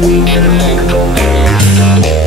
We can make the